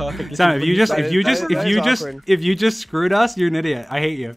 perfectly. Sam, if you just if you just if you just if you just screwed us, you're an idiot. I hate you.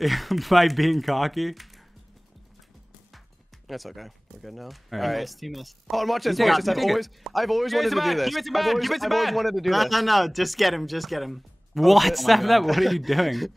By being cocky. That's okay. We're good now. All All right. right. Team us. Oh, and watch this. Watch this. I've always, I've always wanted to to do man, this. give it to I've always, give it to I've always wanted to do No, this. no, no. Just get him. Just get him. What, shit. Oh my That what are you doing?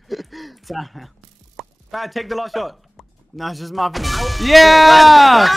Man, take the last shot. No, it's just Marvin. Yeah!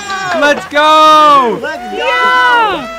Let's go! Let's go! Yeah!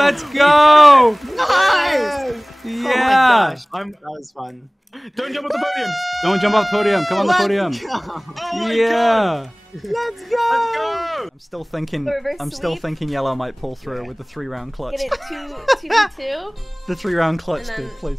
Woo! Let's go! Nice! Oh Yeah! my gosh. I'm, that was fun. Don't jump off the podium. Don't jump off the podium. Come on the podium. Yeah. Let's go! Let's go! go. I'm still thinking. Reverse I'm still thinking yellow might pull through with the three round clutch. Get it two two v two. The three round clutch, And dude, please.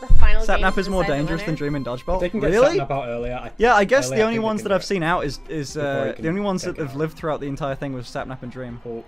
The final game Sapnap is more dangerous than. Dream and Dodgeball. They can get really? Sapnap out earlier. I- Yeah, I guess earlier, the only ones that I've seen out is is uh, the only ones that it have out. lived throughout the entire thing was Sapnap and Dream. Oh,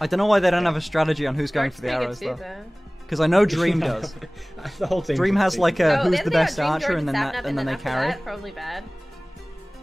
I don't know why they don't have a strategy on who's going Dark's for the arrows though. though. Because I know Dream does. the whole team. Dream has like a Oh, who's the best archer, and then that, and then they after carry. That, probably bad.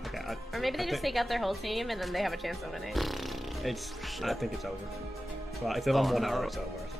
Okay, I, Or maybe they I just think- take out their whole team and then they have a chance of winning. It's. I think it's over. Well, if they're on Oh, one no. arrow, it's over. I think.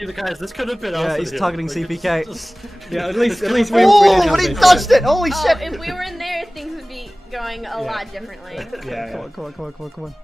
Either guys, this could have been Yeah, he's targeting Like, CPK. just- Yeah, at least at least we. we Oh, didn't but he have this. it! Holy Oh, shit! if we were in there, things would be going a lot differently. Yeah, Come yeah. on, come on, come on, come on, come on.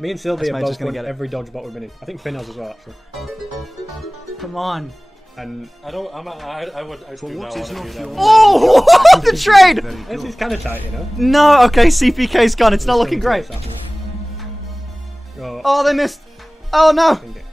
Me and Sylvia That's both gonna won get it. every Dodgebolt we've been in. I think Finn has as well, actually. Come on. And I don't. I'm. I. I would. I do not want to. Oh, the trade! this is kind of tight, you know. No, okay, CPK's gone. It's not looking great. to this after. Oh, Oh, they missed. Oh no! I think it-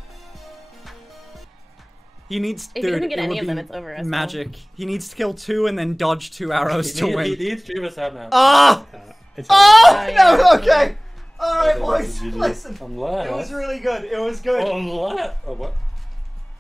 He needs. If he dude, doesn't get any of them, it's over as well. Magic. He needs to kill two and then dodge two arrows He, to need- win. he needs Dreamer Sapnap. Ah! uh, it's Oh Oh, no! Okay. All right, boys. GG. Listen, Unless. it was really good. It was good. Unless. Oh what?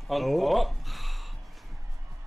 Un- Oh. oh.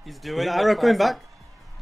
He's doing. Is the the arrow coming back?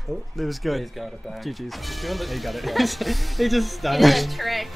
Oh, It was He's good. got it back. GG's. He's doing the. He got it. he just He standing. did a trick.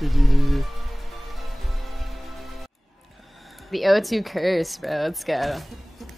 GG. The O2 curse, bro. Let's go.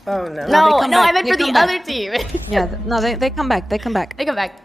Oh no. No, No, no, I back. meant They for the back. other team. Yeah, th- no, they, they come back. They come back. they come back.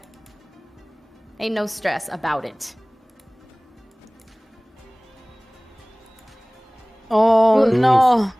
Ain't no stress about it. Oh no.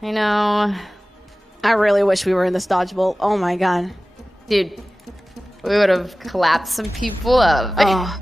I know. I really wish we were in this dodgeball. Oh my god. Dude, we would have collapsed some people up. Oh.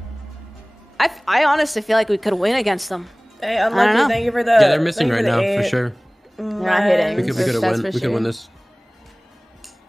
I, I honestly feel like we could win against them. Hey, I don't unlucky. know. Thank you for the. Yeah, they're missing right for now the for sure. Mm, they're not hitting. We could we could for win. We could win this.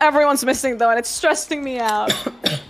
Everyone's missing though, and it's stressing me out.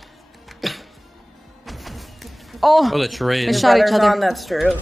oh, Oh, the trade. They shot each other. on, that's true.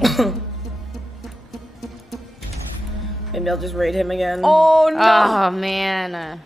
Maybe I'll just raid him again. oh no. Oh man.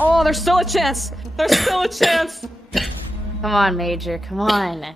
Oh, there's still a chance. There's still a chance. Come on, Major. Come on.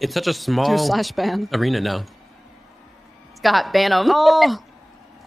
It's such a small slash ban. arena now. Scott, ban him. Oh.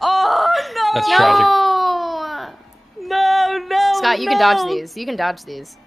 Oh no. That's tragic. no. No, no. Scott, you can dodge these. You can dodge these.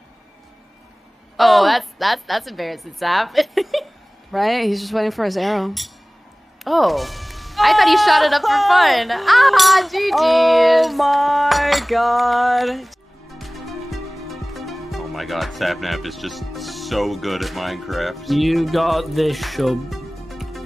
Oh, that's that's that's embarrassing, Sap. Right? He's just waiting for his arrow. oh. I thought he shot it up for fun. Ah, GG's. Oh my god. Oh my god, Sapnap is just so good at Minecraft. You got this, shub.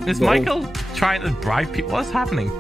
Is Michael trying to bribe people? What's happening?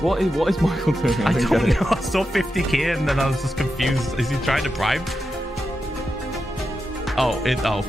What is what is Michael doing? I don't know. I saw 50k and then I was just confused. Is he trying to bribe? Oh, it. Oh,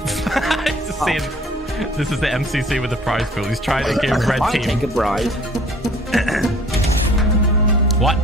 it's the same. Oh. This is the MCC with the prize pool. He's trying to give red I'll team. take a bribe. What?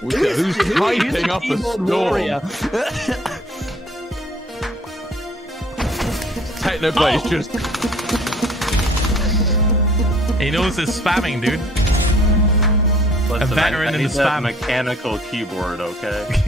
Who's typing up a storm? Technoblade just He knows it's spamming, dude. Listen, I- veteran I, in need the that spam. mechanical keyboard, okay?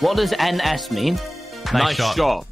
What does NS mean? Nice shot.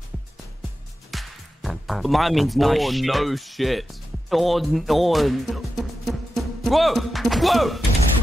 Mine means nice Oh shit. no shit. Or, or... Whoa! Whoa!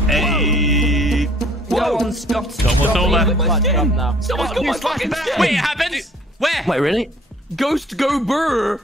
Hey! Go on, Scott. Almost Stop over. being my Flash skin. up now. Someone's got my fucking skin! Wait, it happened. Where? Wait, really? Ghost Go Burr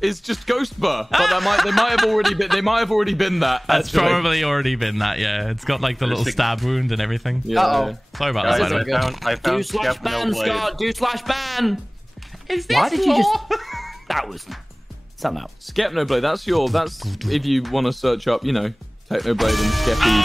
is just Ghostbur, but that might they might have already been they might have already been that. That's actually. probably already been that. Yeah, it's got like the little stab wound and everything. Yeah. Uh-oh. Sorry about Guys, that. by I the way. found, Do slash ban, no. Scott. Do slash ban. Is this Why did you just? law? That was somehow. Skepnoblade. That's your. That's if you want to search up, you know, Technoblade and Skeppy.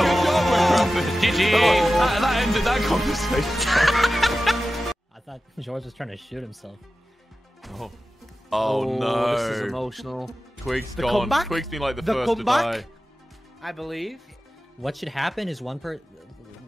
Oh, GG. that, that ended that conversation. I thought George was trying to shoot himself. Oh, oh, oh no. This is emotional. Quig's The gone. comeback? Quig's been like the, The first comeback? to die. I believe. What should happen is one per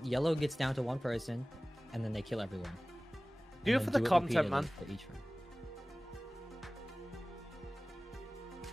yellow gets down to one person, and then they kill everyone. Do it for the it content, repeatedly man. for each round.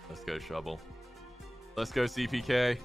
Let's go, Shovel. Let's go, CPK.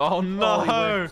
Oh, oh no. Oh,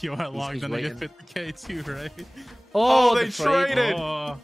You are logged he's and I waiting. get 50k too, right? Oh, they the trade. traded. Oh,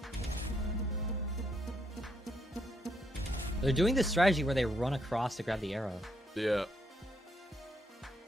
They're doing this strategy where they run across to grab the arrow. yeah.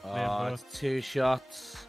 Ah, both. it's two shots.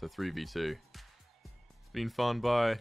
So 3v2. It's been fun, bye.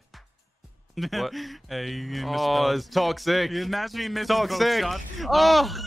What? hey, you Oh, misspelled. it's toxic. You imagine he misses Toxic. both shots. Oh,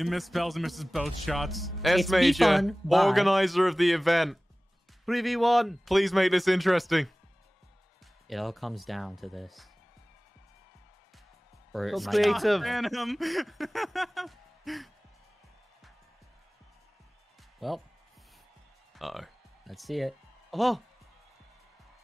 he misspells and misses both shots. S It's Major, organizer of the event. 3v1. Please make this interesting. It all comes down to this. Or it Go might create- not. Creative. Well, Uh oh. let's see it. Oh,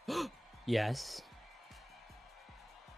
Yes.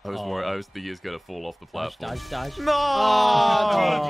I was Oh. more. I was the he was gonna fall off the Dodge, platform. dodge, dodge. No. oh,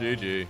GG. GG.